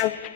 Yeah.